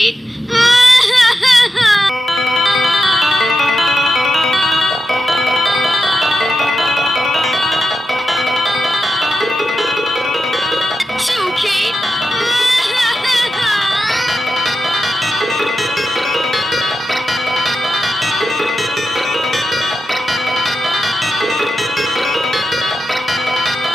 it